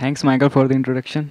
thanks, Michael, for the introduction.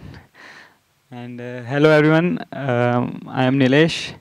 And uh, hello, everyone. Um, I am Nilesh,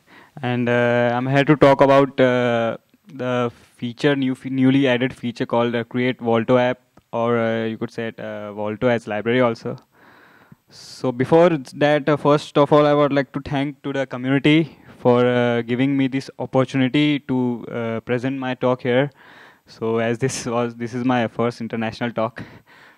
and uh, I'm here to talk about uh, the feature, new newly added feature called uh, Create Volto app, or uh, you could say it uh, Volto as library also. So before that, first of all, I would like to thank to the community for giving me this opportunity to present my talk here. So as this was, this is my first international talk.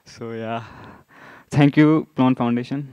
So yeah, thank you, Plone Foundation.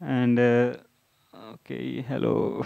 And uh, okay, hello.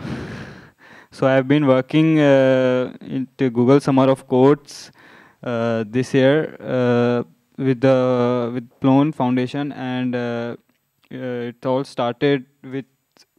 so I've been working uh, into Google Summer of Codes uh, this year uh, with the with Plone Foundation, and uh, uh, it all started with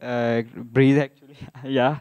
Breeze actually. yeah,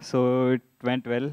so it went well.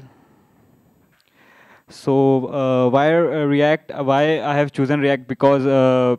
So why React? Why I have chosen React because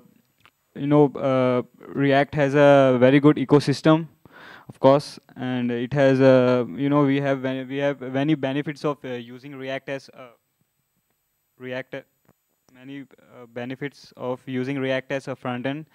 you know React has a very good ecosystem, of course, and it has a you know we have we have many benefits of using React as React many uh, benefits of using React as a front end.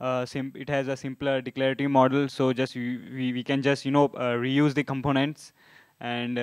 Uh, it has a simpler declarative model, so just we, we can just you know uh, reuse the components and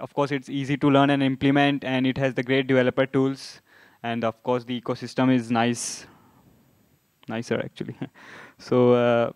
of course, it's easy to learn and implement, and it has the great developer tools. And of course, the ecosystem is nice, nicer actually. so, uh,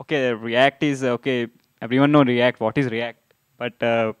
okay, React is okay. Everyone know React. What is React? But uh,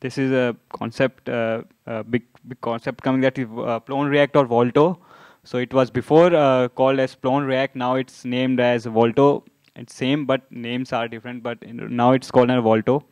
this is a concept, uh, a big big concept coming that is uh, Plone React or Volto. So it was before uh, called as Plone React. Now it's named as Volto. It's same, but names are different. But now it's called as Volto.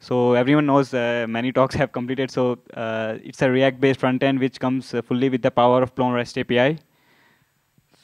So everyone knows uh, many talks have completed. So uh, it's a React-based front end which comes uh, fully with the power of Plone REST API.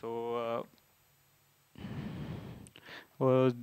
So uh,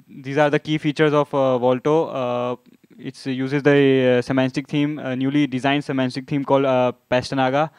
these are the key features of uh, Volto. Uh, it uses the semantic theme, newly designed semantic theme called Pastanaga,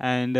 and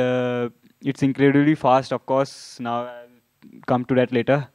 it's incredibly fast. Of course, now I'll come to that later.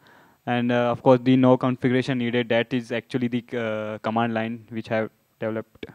And uh, of course the no configuration needed. That is actually the uh, command line which I have developed.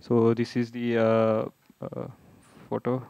So this is the uh, Volto.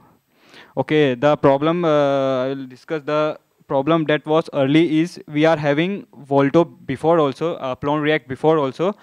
Okay the problem I will discuss the problem that was early is we are having Volto before also, uh, Plone React before also,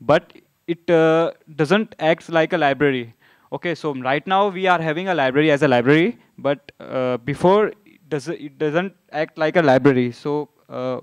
but it uh, doesn't act like a library. Okay, so right now we are having a library as a library, but uh, before it, does, it doesn't act like a library. So uh,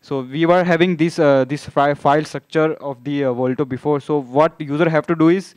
so we were having this uh, this file structure of the uh, Volto before. So what user have to do is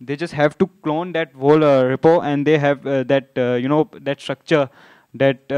they just have to clone that whole uh, repo and they have uh, that uh, you know that structure that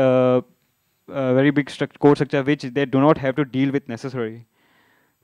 very big struct code structure which they do not have to deal with necessarily.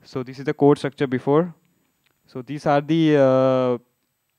So this is the code structure before. So these are the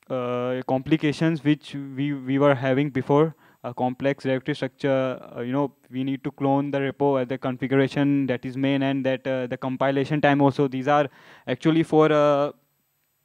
uh, complications which we we were having before a complex directory structure, uh, you know, we need to clone the repo at the configuration that is main and that uh, the compilation time also. These are actually for uh,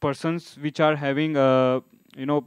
persons which are having, uh, you know, uh,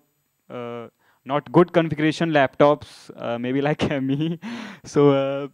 not good configuration laptops, uh, maybe like me. so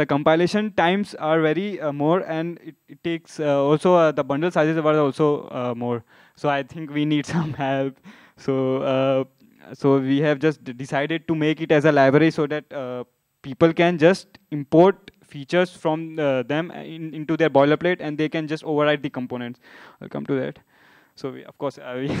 the compilation times are very more and it, it takes also the bundle sizes were also more. So I think we need some help. So so we have just decided to make it as a library so that uh, people can just import features from uh, them in, into their boilerplate and they can just override the components. I'll come to that. So we, of course, uh, we,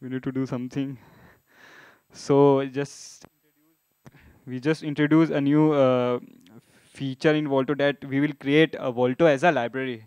we need to do something. So just we just introduce a new uh, feature in Volto that we will create a Volto as a library.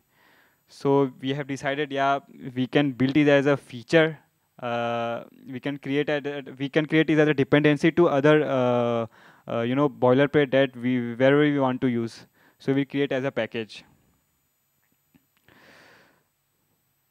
So we have decided, yeah, we can build it as a feature uh, we can create a, we can create it as a dependency to other uh, uh, you know boilerplate that we wherever we want to use. So we create as a package.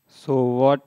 So what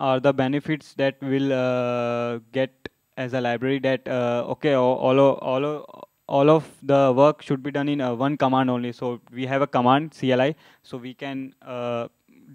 are the benefits that we'll uh, get as a library that uh, okay all all all of the work should be done in uh, one command only. So we have a command CLI, so we can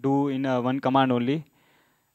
do in one command only,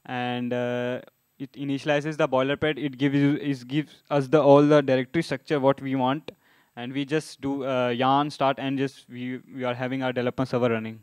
and it initializes the boilerplate. It gives you, it gives us the all the directory structure what we want, and we just do uh, yarn start and just we we are having our development server running,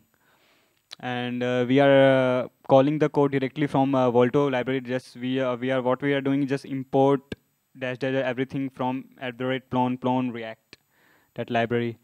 and uh, we are uh, calling the code directly from uh, Volto library. Just we are we are what we are doing just import dash dash everything from at the rate plone plone react that library.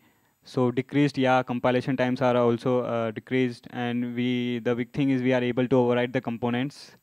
So decreased, yeah, compilation times are also uh, decreased, and we the big thing is we are able to override the components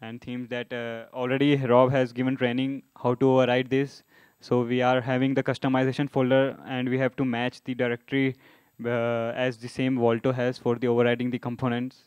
and themes that uh, already Rob has given training how to override this. So we are having the customization folder, and we have to match the directory uh, as the same Volto has for the overriding the components.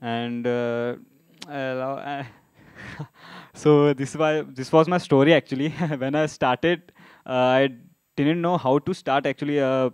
And uh, uh so this was this was my story actually. when I started, uh, I didn't know how to start actually, uh,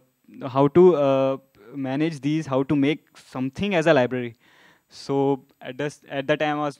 how to uh, manage these, how to make something as a library. So at this at that time was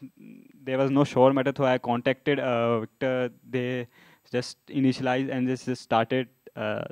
there was no sure method, so I contacted uh, Victor. They just initialized and just, just started. Uh,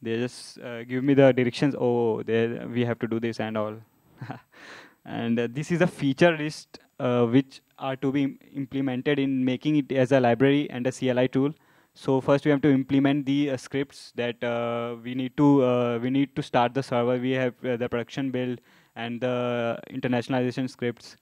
they just uh, give me the directions. Oh, they, we have to do this and all. and uh, this is a feature list uh, which are to be implemented in making it as a library and a CLI tool. So first we have to implement the uh, scripts that uh, we need to we need to start the server. We have the production build and the internationalization scripts.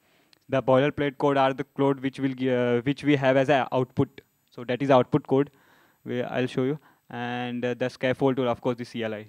The boilerplate code are the code which will which we have as an output. So that is output code. We, I'll show you. And uh, the scaffold tool, of course, the CLI.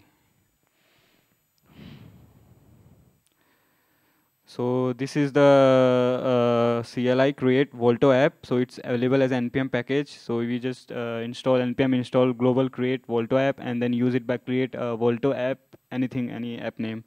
So this is the uh, CLI create Volto app. So it's available as npm package. So we just uh, install npm install global create Volto app and then use it by create a Volto app, anything, any app name.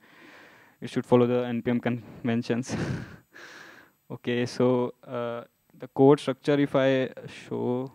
It should follow the npm conventions. okay, so uh, the code structure, if I show.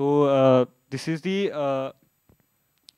So uh, this is the uh,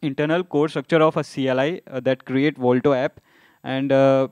internal code structure of a CLI uh, that create Volto app. And uh,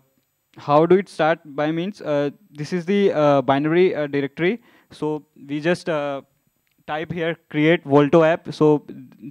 how do it start by means, uh, this is the uh, binary uh, directory. So we just uh, type here create Volto app. So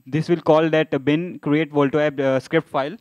this will call that bin create Volto app script file.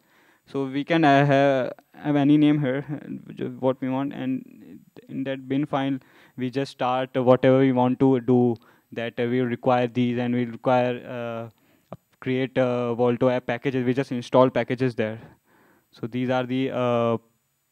So we can have, have any name here, what we want. And in that bin file, we just start whatever we want to do that we require these and we require create uh, Volto app packages. We just install packages there. So these are the uh,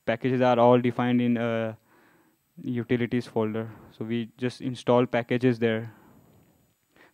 packages are all defined in uh, utilities folder. So we just install packages there.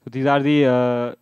So these are the uh,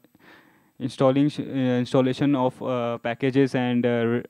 installing uh, installation of uh, packages and uh,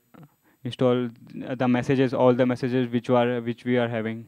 install the messages, all the messages which are which we are having.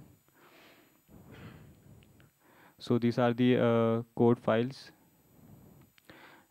So these are the code files.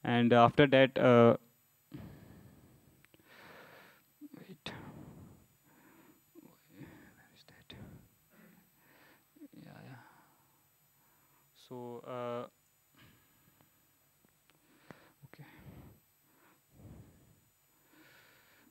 And after that uh, wait. Where is that? Yeah yeah. So uh,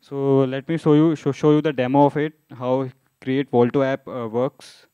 so let me show you show, show you the demo of it how create Volto app uh, works.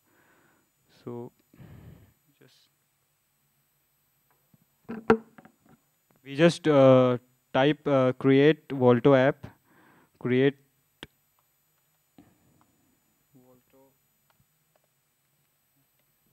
So we just uh, type uh, create Volto app, create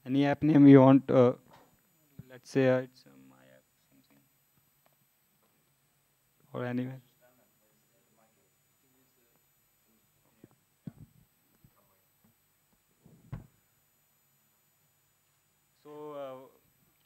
any app name you want. Uh, let's say uh, it's uh, my app something or anywhere.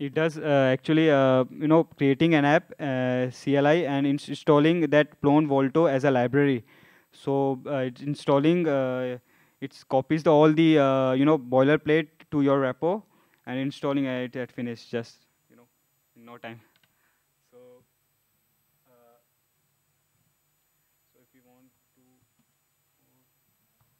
It does uh, actually, uh, you know, creating an app, uh, CLI, and installing that Plone Volto as a library. So it's installing, it copies the, all the, you know, boilerplate to your repo, and installing it at finish just, you know, in no time.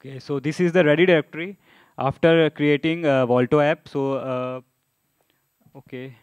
Okay, so this is the ready directory after creating a Volto app. So, uh, okay.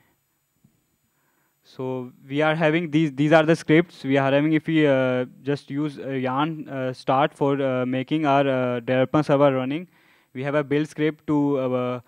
So we are having these. These are the scripts we are having. If we uh, just use uh, yarn uh, start for uh, making our uh, development server running, we have a build script to uh,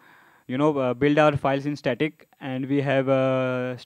you know build our files in static, and we have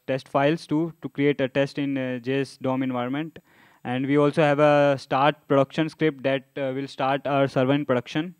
test files too to create a test in JS DOM environment and we also have a start production script that uh, will start our server in production.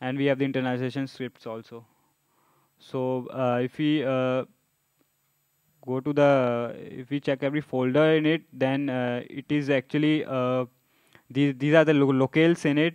And we have the internalization scripts also. So uh, if we uh, go to the if we check every folder in it, then uh, it is actually uh, these these are the lo locales in it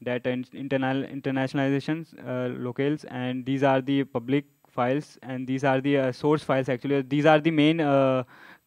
that internal internationalizations uh, locales, and these are the public files, and these are the source files. Actually, these are the main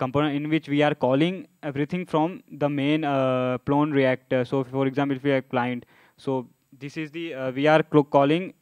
component in which we are calling everything from the main uh, Plone reactor. So, for example, if we have client, so this is the we are calling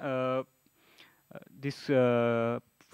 this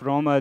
from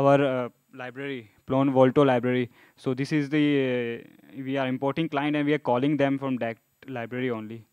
our library, Plone Volto library. So this is the, uh, we are importing client and we are calling them from that library only.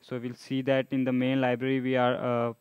So we'll see that in the main library we are, uh,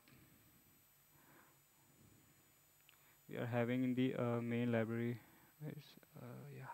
we are having in the uh, main library, uh, yeah.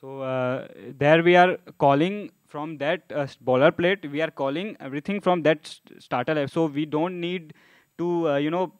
So uh, there we are calling from that uh, boilerplate, we are calling everything from that starter. So we don't need to, uh, you know,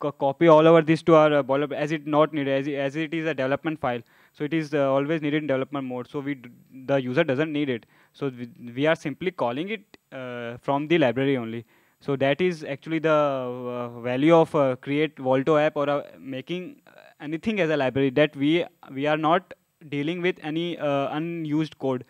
co copy all over this to our uh, boilerplate as it not needed, as it, as it is a development file. So it is uh, always needed in development mode. So we the user doesn't need it. So we, are simply calling it uh, from the library only. So that is actually the value of create Volto app or making anything as a library that we we are not dealing with any uh, unused code,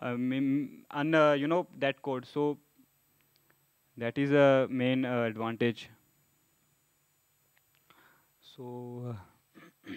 um, un, uh, you know that code. So that is a main advantage. So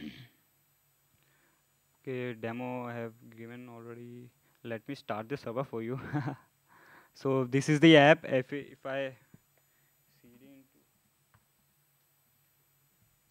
okay, demo I have given already. Let me start the server for you. so this is the app. If if I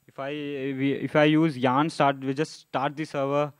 if I if I use yarn start, we just start the server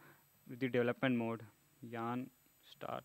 with the development mode. Yarn start.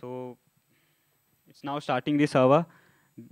So it's now starting the server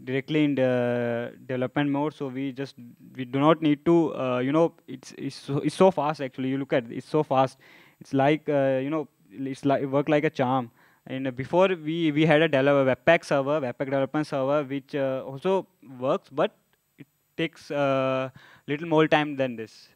directly in the development mode. So we just we do not need to uh, you know it's it's so, it's so fast actually. You look at it, it's so fast. It's like uh, you know it's like it work like a charm. And before we we had a develop webpack server webpack development server which uh, also works but it takes a uh, little more time than this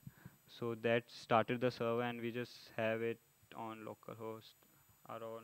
so that started the server and we just have it on localhost our own.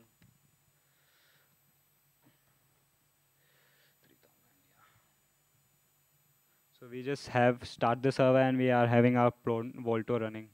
So we just have start the server and we are having our Volto running.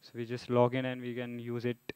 So we just log in and we can use it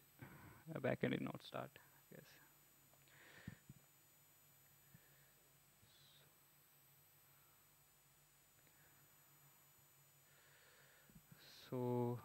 backend in not start. So,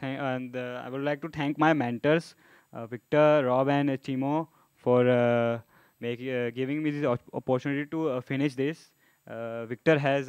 and uh, I would like to thank my mentors, uh, Victor, Rob, and Timo, for uh, make, uh, giving me this opportunity to uh, finish this. Victor has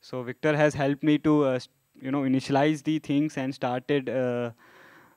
so Victor has helped me to you know initialize the things and started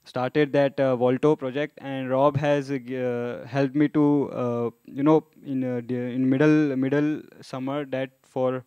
started that uh, Volto project, and Rob has uh, helped me to uh, you know in in middle middle summer that for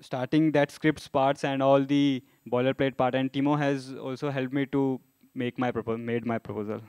starting that scripts parts and all the boilerplate part, and Timo has also helped me to make my proposal, made my proposal.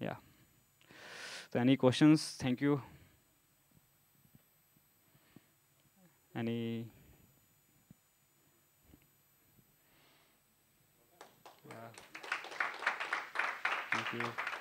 Yeah. So any questions? Thank you. Any? Thank you.